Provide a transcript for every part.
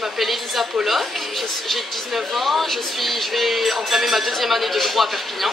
Je m'appelle Elisa Pollock, j'ai 19 ans, je, suis, je vais entamer ma deuxième année de droit à Perpignan.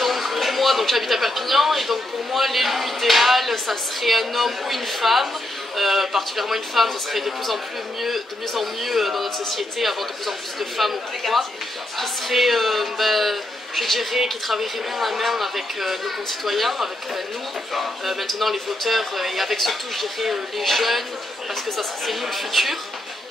Donc pour moi, donc j'habite à Perpignan et donc pour moi l'élu idéal, ça serait un homme ou une femme. Euh, particulièrement une femme, ça serait de plus en plus mieux, de mieux en mieux euh, dans notre société, avoir de plus en plus de femmes au pouvoir, qui serait euh, ben, je dirais, qui travaillerait main à main avec nos concitoyens, avec euh, nous, maintenant les voteurs, et avec surtout, je dirais, les jeunes, parce que ça c'est nous le futur,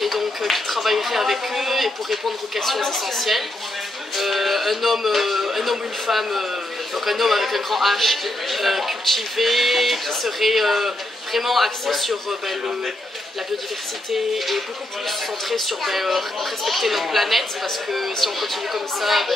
et donc qui travaillerait avec eux et pour répondre aux questions essentielles. un, homme, un homme ou une femme, donc un homme avec un grand H, cultivé, qui serait vraiment axé sur ben, la biodiversité et beaucoup plus centré sur ben, respecter notre planète, parce que si on continue comme ça, ben,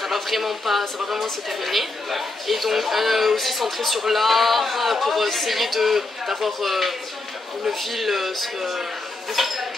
ça va vraiment pas, ça va vraiment se terminer. Et donc euh, aussi centré sur l'art pour essayer d'avoir euh, une ville euh,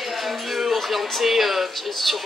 beaucoup mieux orientée sur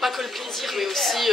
pas que le plaisir mais aussi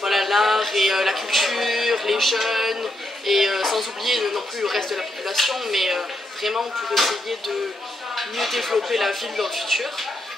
voilà l'art et la culture, les jeunes et sans oublier non plus le reste de la population mais vraiment pour essayer de mieux développer la ville dans le futur.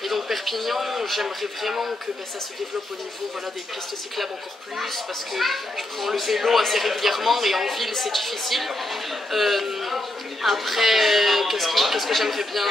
Et donc Perpignan, j'aimerais vraiment que ben, ça se développe au niveau voilà, des pistes cyclables encore plus, parce que je prends le vélo assez régulièrement et en ville c'est difficile. Euh, après, qu'est-ce que, j'aimerais bien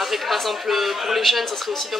Avec par exemple pour les jeunes, ça serait aussi bien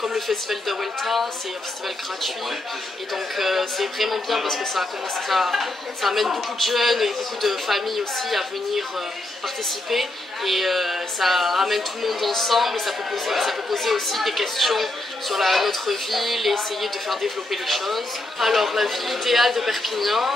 comme le festival de Huelta, c'est un festival gratuit. Et donc euh, c'est vraiment bien parce que ça, ça, ça, amène beaucoup de jeunes et beaucoup de familles aussi à venir euh, participer. Et ça amène tout le monde ensemble et ça ça peut poser aussi des questions sur la, notre ville et essayer de faire développer les choses. Alors la ville idéale de Perpignan,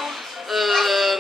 euh,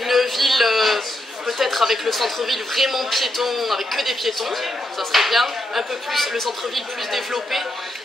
une ville euh, peut-être avec le centre-ville vraiment piéton, avec que des piétons, ça serait bien. Un peu plus, le centre-ville plus développé.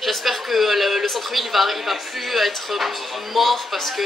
J'espère que le, centre-ville va, il va plus être mort parce que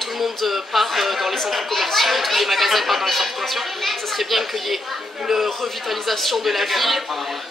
tout le monde part dans les centres commerciaux, tous les magasins partent dans les centres commerciaux. Ça serait bien qu'il y ait une revitalisation de la ville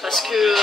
parce que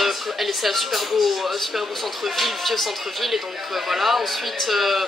c'est un super beau, super beau centre-ville, vieux centre-ville et donc euh, voilà. Ensuite, euh,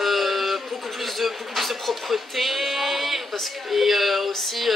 euh, beaucoup, plus de, beaucoup plus de propreté parce et aussi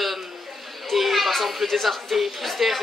exemple des, des plus d'air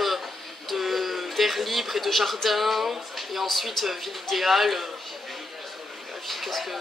d'air libre et de jardin et ensuite ville idéale qu'est-ce que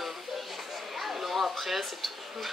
non après c'est tout